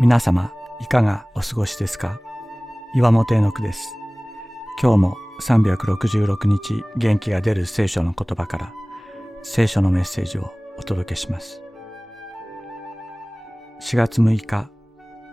皆様、いかがお過ごしですか？岩本絵の句です。今日も366日元気が出る聖書の言葉から聖書のメッセージをお届けします。4月6日、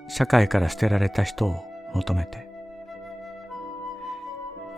社会から捨てられた人を求めて。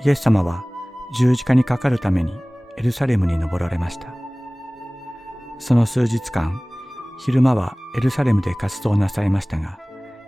イエス様は十字架にかかるためにエルサレムに登られました。その数日間、昼間はエルサレムで活動なさいましたが、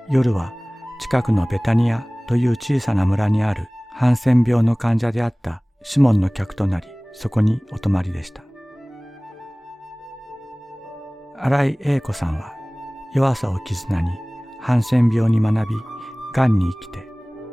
夜は近くのベタニアという小さな村にあるハンセン病の患者であったシモンの客となり、そこにお泊まりでした。新井英子さんは弱さを絆にハンセン病に学び、癌に生きて、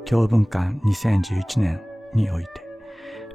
教文館2011年において、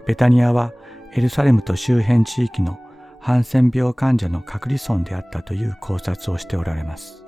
ベタニアはエルサレムと周辺地域のハンセン病患者の隔離村であったという考察をしておられます。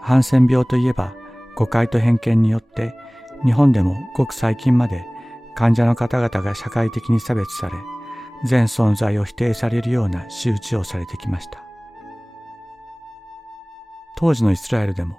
ハンセン病といえば誤解と偏見によって日本でもごく最近まで患者の方々が社会的に差別され全存在を否定されるような仕打ちをされてきました。当時のイスラエルでも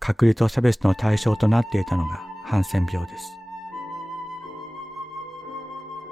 隔離と差別の対象となっていたのがハンセン病です。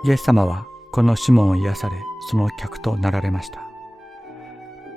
イエス様はこのシモンを癒され、その客となられました。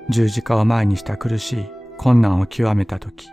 十字架を前にした苦しい困難を極めた時、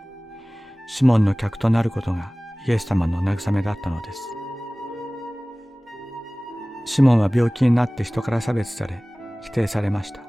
シモンの客となることがイエス様の慰めだったのです。シモンは病気になって人から差別され、否定されました。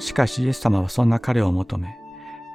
しかしイエス様はそんな彼を求め、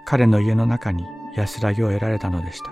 彼の家の中に安らぎを得られたのでした。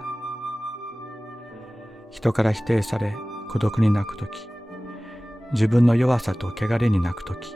人から否定され、孤独に泣くとき、自分の弱さと汚れに泣くとき、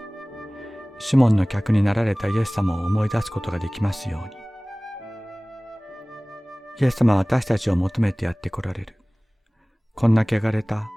シモンの客になられたイエス様を思い出すことができますように。イエス様は私たちを求めてやって来られる。こんな汚れた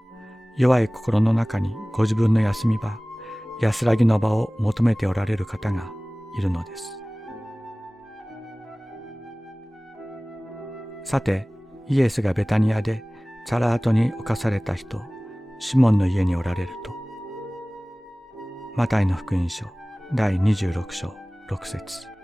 弱い心の中にご自分の休み場、安らぎの場を求めておられる方がいるのです。さて、イエスがベタニアでチャラートに侵された人、シモンの家におられると、マタイの福音書第26章6節。